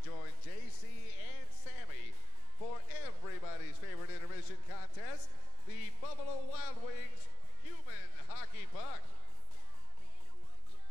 join JC and Sammy for everybody's favorite intermission contest, the Buffalo Wild Wings Human Hockey Puck.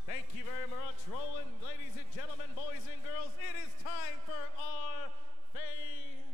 Thank you very much, Roland. Ladies and gentlemen, boys and girls, it is time for our fame.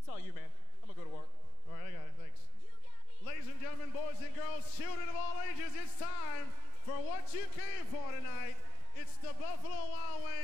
It's all you, man. I'm going to go to work. All right, I got it. Thanks. Ladies and gentlemen, boys and girls, children of all ages, it's time for what you came for tonight. It's the Buffalo Wild Wings.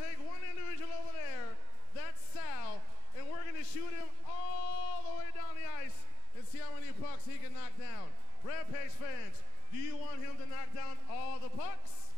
take one individual over there. That's Sal. And we're going to shoot him all the way down the ice and see how many pucks he can knock down. Rampage fans, do you want him to knock down all the pucks?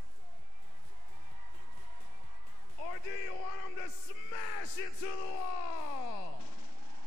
Or do you want him to smash into the wall?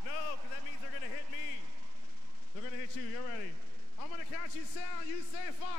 No, because that means they're going to hit me. They're going to hit you. You're ready. I'm going to count you down. You say five.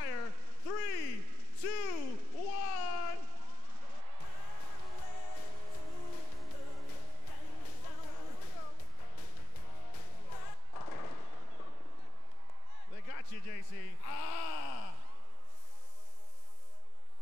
Got you, JC. Ah!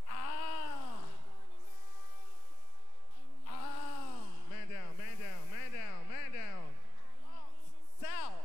Ah! Ah! Man down, man down, man down, man down. Sal,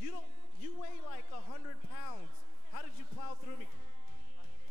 you don't. You weigh like a hundred pounds. How did you plow through me?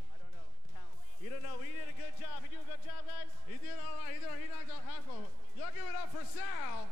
I don't know. Pounds. You don't know. He did a good job. He did a good job, guys. He did all right. He did. He knocked out half of. Y'all give it up for Sal.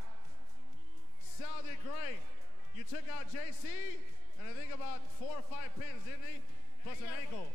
Sal did great. You took out JC, and I think about four or five pins, didn't he? Plus an ankle.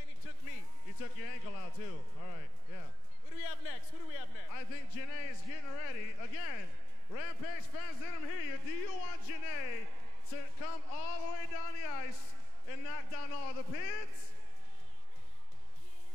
And he took me. He took your ankle out too. All right, yeah. Who do we have next? Who do we have next? I think Janae is getting ready. Again, Rampage fans, let him hear you. Do you want Janae to come all the way down the ice and knock down all the pins?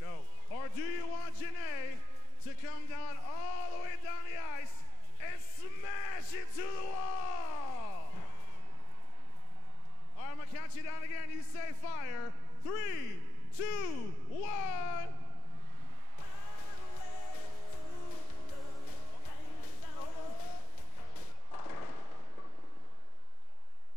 no. Or do you want Janae to come down all the way down the ice and smash into the say fire. Three, two, one.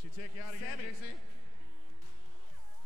She take you out again, Sammy. JC?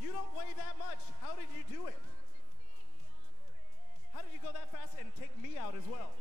You don't weigh that much. How did you do it? How did you go that fast and take me out as well?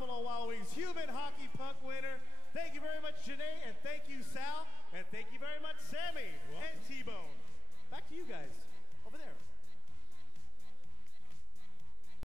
Buffalo Wild Wings human hockey puck winner. Thank you very much, Janae, and thank you, Sal, and thank you very much, Sammy and T-Bone. Back to you guys.